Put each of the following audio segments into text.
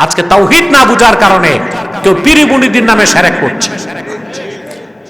আজকে তাওহিদ না বুঝার কারণে কেউ পিরি বুনিদির নামে সেরেক করছে।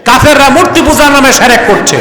কাফেররা মূর্তি পূজার নামে সেরেক করছে।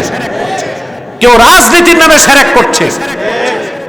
কেউ রাজনীতির নামে সেরেক করছে।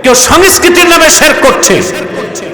কেউ সংস্কৃতির নামে শের করছে।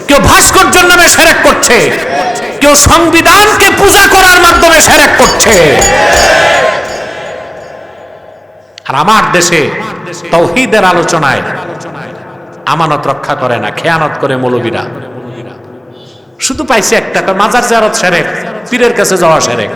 কেউ ভাস্কর্যের নামে সেরেক করছে। কেউ সংবিধানকে পূজা করার মাধ্যমে সেরেক করছে। আর আমার দেশে তৌহিদের আলোচনায় আমানত রক্ষা করে না, খেয়ানত করে মৌলবীরা। শুধু পাইছে একটা কয় মাজার জারত সেরেক, পীরের কাছে যাওয়া সেরেক।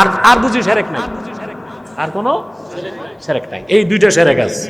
আর আর বুঝি সেরেক নাই? আর কোনো? সেরেক নাই। এই দুইটা সেরেক আছে।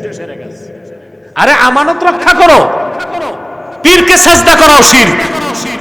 আরে আমানত রক্ষা করো। পীরকে করাও শির।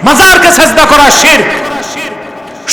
মাজারকে করা শির।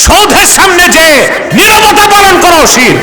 সৌধের সামনে যে নিরবতা পালন করাও শির।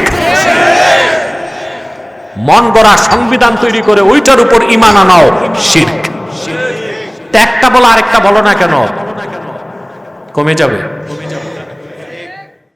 মন গড়া সংবিধান তৈরি করে ওইটার উপর ইমান আনাও শির্ক তা একটা বলো, আরেকটা বলো না কেন? কমে যাবে।